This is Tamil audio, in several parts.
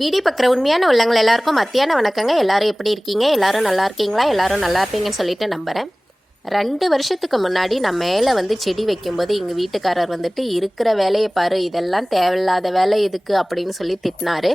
வீடியோ பார்க்குற உண்மையான உள்ளவங்கள் எல்லாருக்கும் மத்தியான வணக்கங்க. எல்லாரும் எப்படி இருக்கீங்க? எல்லாரும் நல்லா இருக்கீங்களா? எல்லாரும் நல்லா இருப்பீங்கன்னு சொல்லிட்டு நம்புகிறேன் ரெண்டு வருஷத்துக்கு முன்னாடி நான் மேலே வந்து செடி வைக்கும்போது எங்கள் வீட்டுக்காரர் வந்துட்டு இருக்கிற வேலையை பாரு இதெல்லாம் தேவையில்லாத வேலை எதுக்கு? அப்படின்னு சொல்லி திட்டினார்.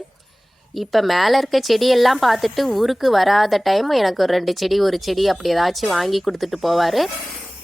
இப்போ மேலே இருக்க செடியெல்லாம் பார்த்துட்டு ஊருக்கு வராத டைம் எனக்கு ஒரு ரெண்டு செடி ஒரு செடி அப்படி ஏதாச்சும் வாங்கி கொடுத்துட்டு போவார்.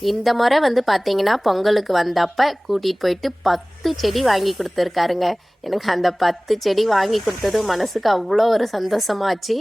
இந்த முறை வந்து பார்த்தீங்கன்னா பொங்கலுக்கு வந்தப்ப கூட்டிகிட்டு போயிட்டு பத்து செடி வாங்கி கொடுத்துருக்காருங்க. எனக்கு அந்த பத்து செடி வாங்கி கொடுத்ததும் மனசுக்கு அவ்வளோ ஒரு சந்தோஷமாச்சு.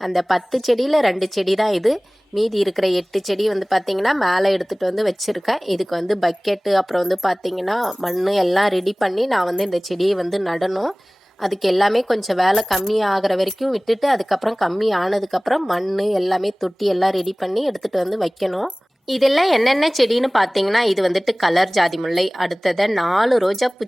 அந்த பத்து செடியில் ரெண்டு செடி தான் இது. மீதி இருக்கிற எட்டு செடி வந்து பார்த்திங்கன்னா மேலே எடுத்துகிட்டு வந்து வச்சுருக்கேன். இதுக்கு வந்து பக்கெட்டு அப்புறம் வந்து பார்த்திங்கன்னா மண் எல்லாம் ரெடி பண்ணி நான் வந்து இந்த செடியை வந்து நடணும். அதுக்கு எல்லாமே கொஞ்சம் வேலை கம்மி ஆகிற வரைக்கும் விட்டுட்டு அதுக்கப்புறம் கம்மி ஆனதுக்கப்புறம் மண் எல்லாமே தொட்டி எல்லாம் ரெடி பண்ணி எடுத்துகிட்டு வந்து வைக்கணும். இதெல்லாம் என்னென்ன செடின்னு பார்த்தீங்கன்னா இது வந்துட்டு கலர் ஜாதி முல்லை. அடுத்ததை நாலு ரோஜாப்பூ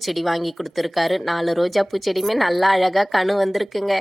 செடி வாங்கி கொடுத்துருக்காரு. நாலு ரோஜாப்பூ செடியுமே நல்லா அழகாக கணு வந்திருக்குங்க.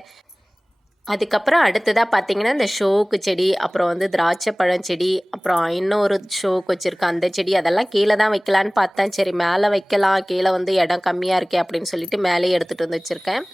அதுக்கப்புறம் அடுத்ததாக பார்த்தீங்கன்னா இந்த ஷோக்கு செடி அப்புறம் வந்து திராட்சை பழம் செடி அப்புறம் இன்னொரு ஷோக்கு வச்சுருக்கேன் அந்த செடி அதெல்லாம் கீழே தான் வைக்கலான்னு பார்த்தேன். சரி மேலே வைக்கலாம். கீழே வந்து இடம் கம்மியாக இருக்கே அப்படின்னு சொல்லிட்டு மேலே எடுத்துகிட்டு வந்து வச்சுருக்கேன்.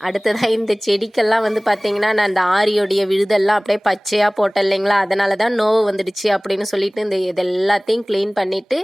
அடுத்ததாக இந்த செடிக்கெல்லாம் வந்து பார்த்தீங்கன்னா நான் இந்த ஆரியோடைய விழுதெல்லாம் அப்படியே பச்சையாக போட்டேன் இல்லைங்களா? அதனால தான் நோவு வந்துடுச்சு அப்படின்னு சொல்லிட்டு இந்த இது எல்லாத்தையும் க்ளீன் பண்ணிவிட்டு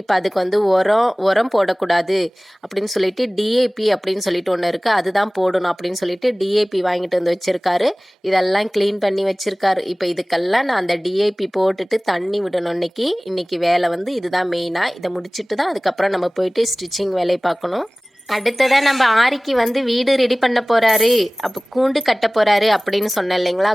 இப்போ அதுக்கு வந்து உரம் உரம் போடக்கூடாது அப்படின்னு சொல்லிட்டு டிஏபி அப்படின்னு சொல்லிட்டு ஒன்று இருக்குது அதுதான் போடணும் அப்படின்னு சொல்லிட்டு டிஏபி வாங்கிட்டு வந்து வச்சுருக்காரு. இதெல்லாம் க்ளீன் பண்ணி வச்சுருக்காரு. இப்போ இதுக்கெல்லாம் நான் அந்த டிஏபி போட்டுட்டு தண்ணி விடணும் இன்னைக்கு. இன்றைக்கி வேலை வந்து இதுதான் மெயினாக இதை முடிச்சுட்டு தான் அதுக்கப்புறம் நம்ம போயிட்டு ஸ்டிச்சிங் வேலையை பார்க்கணும். அடுத்ததாக நம்ம ஆரிக்கு வந்து வீடு ரெடி பண்ண போகிறாரு அப்போ கூண்டு கட்ட போகிறாரு அப்படின்னு சொன்னேன் இல்லைங்களா?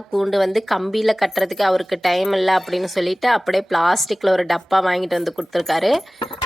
கூண்டு வந்து கம்பியில் கட்டுறதுக்கு அவருக்கு டைம் இல்லை அப்படின்னு சொல்லிட்டு அப்படியே பிளாஸ்டிக்கில் ஒரு டப்பா வாங்கிட்டு வந்து கொடுத்துருக்காரு.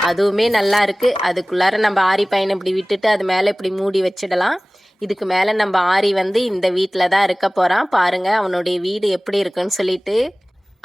அதுவுமே நல்லா இருக்குது அதுக்குள்ளார நம்ம ஆரி பையனை இப்படி விட்டுட்டு அது மேலே இப்படி மூடி வச்சிடலாம். இதுக்கு மேலே நம்ம ஆரி வந்து இந்த வீட்டில் தான் இருக்க போகிறான் பாருங்கள் அவனுடைய வீடு எப்படி இருக்குன்னு சொல்லிட்டு.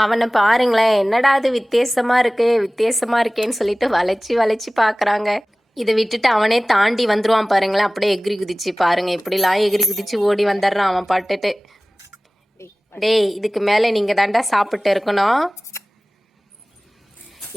அவனை பாருங்களேன் என்னடா அது வித்தியாசமாக இருக்கு வித்தியாசமாக இருக்கேன்னு சொல்லிட்டு வளைச்சி வளைச்சி பார்க்குறாங்க இதை விட்டுட்டு அவனே தாண்டி வந்துடுவான் பாருங்களேன். அப்படியே எகிரி குதிச்சு பாருங்க. இப்படிலாம் எகிரி குதிச்சு ஓடி வந்துடுறான் அவன் பாட்டுட்டு. டேய் இதுக்கு மேலே நீங்கள் தாண்டா சாப்பிட்டு இருக்கணும்.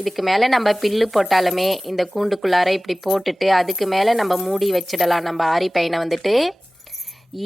இதுக்கு மேலே நம்ம பில்லு போட்டாலுமே இந்த கூண்டுக்குள்ளார இப்படி போட்டுட்டு அதுக்கு மேலே நம்ம மூடி வச்சிடலாம். நம்ம ஆரி பையனை வந்துட்டு.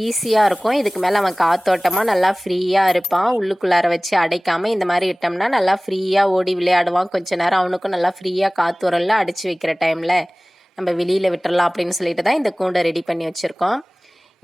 ஈஸியாக இருக்கும். இதுக்கு மேலே அவன் காத்தோட்டமாக நல்லா ஃப்ரீயாக இருப்பான். உள்ளுக்குள்ளார வச்சு அடைக்காமல் இந்த மாதிரி விட்டோம்னா நல்லா ஃப்ரீயாக ஓடி விளையாடுவான். கொஞ்ச நேரம் அவனுக்கும் நல்லா ஃப்ரீயாக காற்று வரல அடித்து வைக்கிற டைமில். நம்ம வெளியில் விட்டுறலாம் அப்படின்னு சொல்லிட்டு தான் இந்த கூண்டை ரெடி பண்ணி வச்சுருக்கோம்.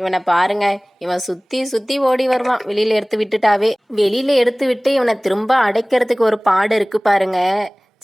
இவனை பாருங்க இவன் சுற்றி சுற்றி ஓடி வருவான். வெளியில் எடுத்து விட்டுட்டாவே. வெளியில் எடுத்து விட்டு இவனை திரும்ப அடைக்கிறதுக்கு ஒரு பாடு இருக்குது பாருங்க.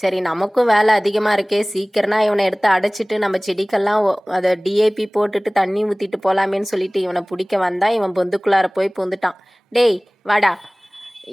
சரி நமக்கும் வேலை அதிகமாக இருக்கே. சீக்கிரம்னா இவனை எடுத்து அடைச்சிட்டு நம்ம செடிக்கெல்லாம் அதை டிஏபி போட்டுட்டு தண்ணி ஊற்றிட்டு போகலாமேன்னு சொல்லிட்டு இவனை பிடிக்க வந்தா இவன் பொந்துக்குள்ளார போய் பொந்துட்டான் டேய் வாடா.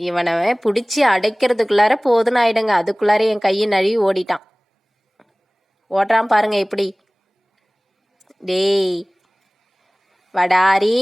இவனை பிடிச்சி அடைக்கிறதுக்குள்ளார போதுன்னு ஆயிடுங்க. அதுக்குள்ளார என் கையை நழுவி ஓடிட்டான். ஓட்டுறான் பாருங்க எப்படி டேய் வடாரி.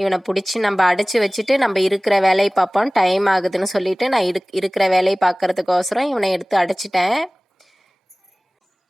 இவனை பிடிச்சி நம்ம அடைச்சி வச்சுட்டு நம்ம இருக்கிற வேலையை பார்ப்போம். டைம் ஆகுதுன்னு சொல்லிட்டு நான் இரு இருக்கிற வேலையை பார்க்கறதுக்கோசரம் இவனை எடுத்து அடைச்சிட்டேன்.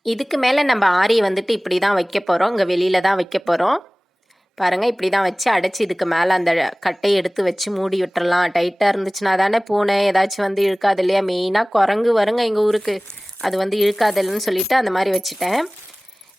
இதுக்கு மேலே நம்ம ஆரியை வந்துட்டு இப்படி தான் வைக்க போகிறோம் இங்கே வெளியில் தான் வைக்க போகிறோம் பாருங்கள் இப்படி தான் வச்சு அடைச்சி இதுக்கு மேலே அந்த கட்டையை எடுத்து வச்சு மூடி விட்டுறலாம். டைட்டாக இருந்துச்சுன்னா தானே பூனை ஏதாச்சும் வந்து இழுக்காது இல்லையா? மெயினாக குரங்கு வருங்க எங்கள் ஊருக்கு. அது வந்து இழுக்காதல்னு சொல்லிட்டு அந்த மாதிரி வச்சுட்டேன்.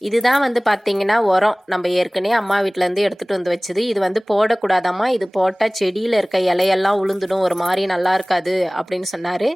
இதுதான் வந்து பார்த்தீங்கன்னா உரம். நம்ம ஏற்கனவே அம்மா வீட்டிலேருந்து எடுத்துகிட்டு வந்து வச்சது. இது வந்து போடக்கூடாதாம்மா? இது போட்டால் செடியில் இருக்க இலையெல்லாம் உளுந்துடும். ஒரு மாதிரி நல்லா இருக்காது அப்படின்னு சொன்னார்.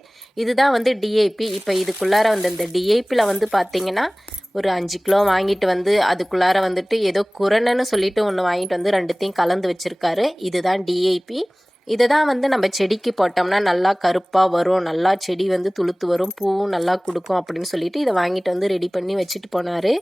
இதுதான் வந்து டிஏபி இப்போ இதுக்குள்ளார வந்து இந்த டிஏபியில் வந்து பார்த்தீங்கன்னா ஒரு அஞ்சு கிலோ வாங்கிட்டு வந்து அதுக்குள்ளார வந்துட்டு ஏதோ குரணன்னு சொல்லிட்டு ஒன்று வாங்கிட்டு வந்து ரெண்டுத்தையும் கலந்து வச்சுருக்காரு. இதுதான் டிஏபி இதை தான் வந்து நம்ம செடிக்கு போட்டோம்னா நல்லா கருப்பாக வரும் நல்லா செடி வந்து துளுத்து வரும் பூவும் நல்லா கொடுக்கும் அப்படின்னு சொல்லிட்டு இதை வாங்கிட்டு வந்து ரெடி பண்ணி வச்சுட்டு போனார்.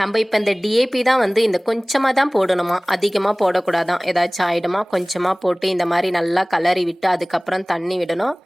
நம்ம இப்போ இந்த டிஏபி தான் வந்து இந்த கொஞ்சமாக தான் போடணுமா? அதிகமாக போடக்கூடாதான் ஏதாச்சும் ஆயிடுமா? கொஞ்சமாக போட்டு இந்த மாதிரி நல்லா கலரி விட்டு அதுக்கப்புறம் தண்ணி விடணும்.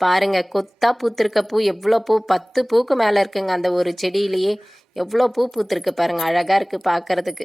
பாருங்க கொத்தா பூத்திருக்க பூ எவ்வளோ பூ பத்து பூக்கு மேலே இருக்குங்க அந்த ஒரு செடியிலேயே. எவ்வளோ பூ பூத்திருக்கு பாருங்க அழகாக இருக்குது பார்க்கறதுக்கு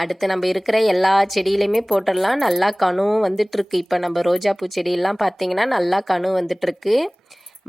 அடுத்து நம்ம இருக்கிற எல்லா செடியிலையுமே போட்டுடலாம். நல்லா கணுவும் வந்துட்டுருக்கு. இப்போ நம்ம ரோஜா பூ செடியெல்லாம் பார்த்தீங்கன்னா நல்லா கணு வந்துட்டுருக்கு.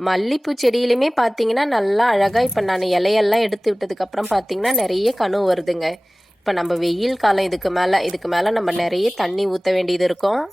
மல்லிப்பூ செடியிலையுமே பார்த்தீங்கன்னா நல்லா அழகாக இப்போ நான் இலையெல்லாம் எடுத்து விட்டதுக்கப்புறம் பார்த்தீங்கன்னா நிறைய கணு வருதுங்க. இப்போ நம்ம வெயில் காலம் இதுக்கு மேலே இதுக்கு மேலே நம்ம நிறைய தண்ணி ஊற்ற வேண்டியது இருக்கும்.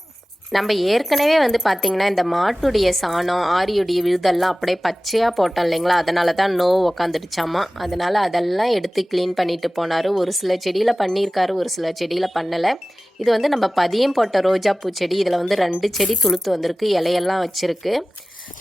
நம்ம ஏற்கனவே வந்து பார்த்திங்கன்னா இந்த மாட்டுடைய சாணம் ஆரியுடைய விழுதெல்லாம் அப்படியே பச்சையாக போட்டோம் இல்லைங்களா? அதனால தான் நோ உக்காந்துடுச்சாமா? அதனால் அதெல்லாம் எடுத்து க்ளீன் பண்ணிட்டு போனார். ஒரு சில செடியில் பண்ணியிருக்காரு ஒரு சில செடியில் பண்ணலை. இது வந்து நம்ம பதியம் போட்ட ரோஜா பூச்செடி இதில் வந்து ரெண்டு செடி துளுத்து வந்திருக்கு இலையெல்லாம் வச்சுருக்கு.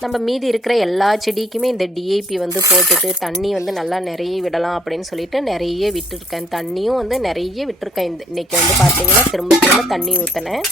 நம்ம மீதி இருக்கிற எல்லா செடிக்குமே இந்த டிஏபி வந்து போட்டுட்டு தண்ணி வந்து நல்லா நிறைய விடலாம் அப்படின்னு சொல்லிட்டு நிறைய விட்டுருக்கேன். தண்ணியும் வந்து நிறைய விட்டுருக்கேன். இந்த இன்றைக்கி வந்து பார்த்திங்கன்னா திரும்ப திரும்ப தண்ணி ஊற்றினேன்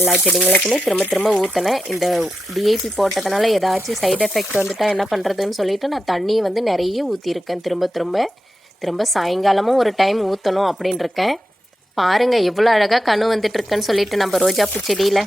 எல்லா செடிங்களுக்குமே திரும்ப திரும்ப ஊற்றினேன் இந்த டிஏபி போட்டதுனால ஏதாச்சும் சைடு எஃபெக்ட் வந்துட்டால் என்ன பண்ணுறதுன்னு சொல்லிட்டு நான் தண்ணியை வந்து நிறைய ஊற்றியிருக்கேன் திரும்ப திரும்ப திரும்ப சாயங்காலமும் ஒரு டைம் ஊற்றணும் அப்படின்னு இருக்கேன் பாருங்கள் எவ்வளோ அழகாக கணு வந்துட்டுருக்குன்னு சொல்லிட்டு நம்ம ரோஜாப்பூ செடியில்.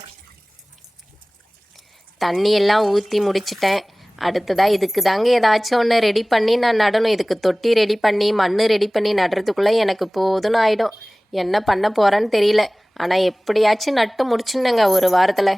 தண்ணி எல்லாம் ஊற்றி முடிச்சிட்டேன். அடுத்ததாக இதுக்கு தாங்க ஏதாச்சும் ஒன்று ரெடி பண்ணி நான் நடணும். இதுக்கு தொட்டி ரெடி பண்ணி மண் ரெடி பண்ணி நடுறதுக்குள்ளே எனக்கு போதும்னு ஆகிடும் என்ன பண்ண போகிறேன்னு தெரியல. ஆனால் எப்படியாச்சும் நட்டு முடிச்சுனுங்க ஒரு வாரத்தில்.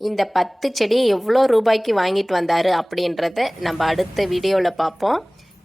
இந்த பத்து செடி எவ்வளோ ரூபாய்க்கு வாங்கிட்டு வந்தார் அப்படின்றத நம்ம அடுத்த வீடியோவில் பார்ப்போம்.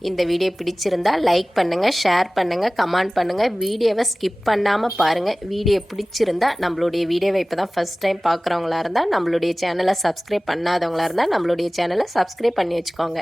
இந்த வீடியோ பிடிச்சிருந்தா லைக் பண்ணுங்கள் ஷேர் பண்ணுங்கள் கமெண்ட் பண்ணுங்கள் வீடியோவை ஸ்கிப் பண்ணாமல் பாருங்கள் வீடியோ பிடிச்சிருந்தா நம்மளுடைய வீடியோவை இப்போ தான் ஃபஸ்ட் டைம் பார்க்குறவங்களா இருந்தால் நம்மளுடைய சேனலை சப்ஸ்கிரைப் பண்ணாதவங்களா இருந்தால் நம்மளுடைய சேனலை சப்ஸ்கிரைப் பண்ணி வச்சுக்கோங்க.